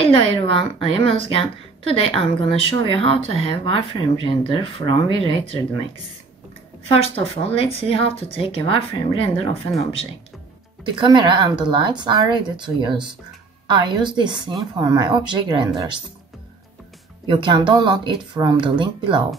Hello everyone, I am Özgen. Today I'm gonna show you how to have wireframe render from V-Ray 3D Max. First of all, let's see how to take a wireframe render of an object. The camera and the lights are ready to use. I use this scene for my object renders. You can download it from the link below.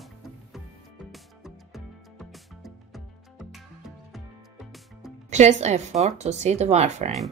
Press F4 to see the wireframe.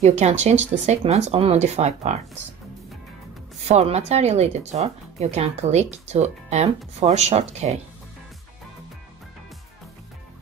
You can change the segments or modify parts. For Material Editor, you can click to M for short key.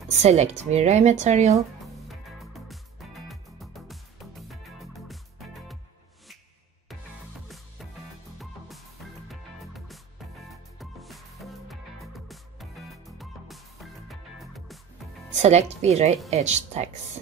Select V-Ray material Select V-Ray Edge Tex.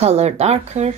Color darker.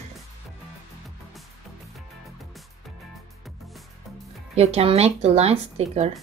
You can make the lines thicker.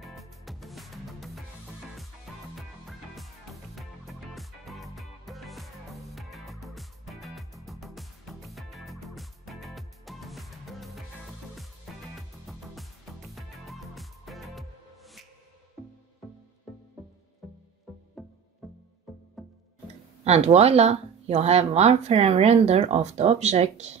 And voila, you have wireframe render of the object.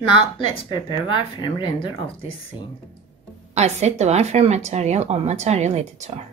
Now let's prepare wireframe render of this scene. I set the wireframe material on Material Editor.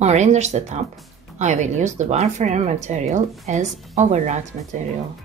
On render setup, I will use the wireframe material as overwrite material.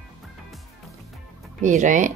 V-Ray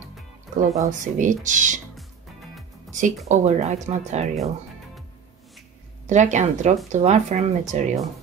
Global Switch tick overwrite material. Drag and drop the wireframe material.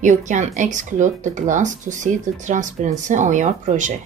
You can exclude the glass to see the transparency on your project.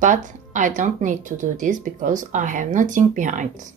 But I don't need to do this because I have nothing behind.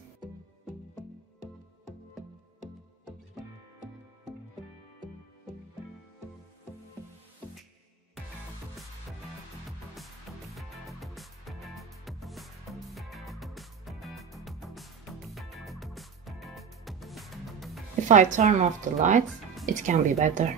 If I turn off the lights, it can be better.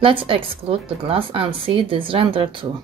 Let's exclude the glass and see this render too.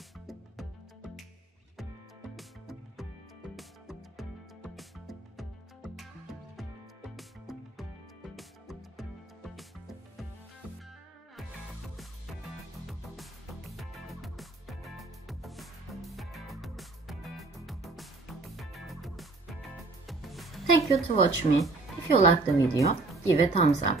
Thank you to watch me. If you like the video, give a thumbs up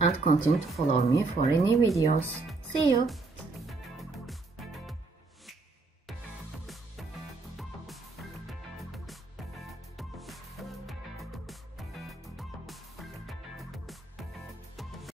and continue to follow me for any videos. See you!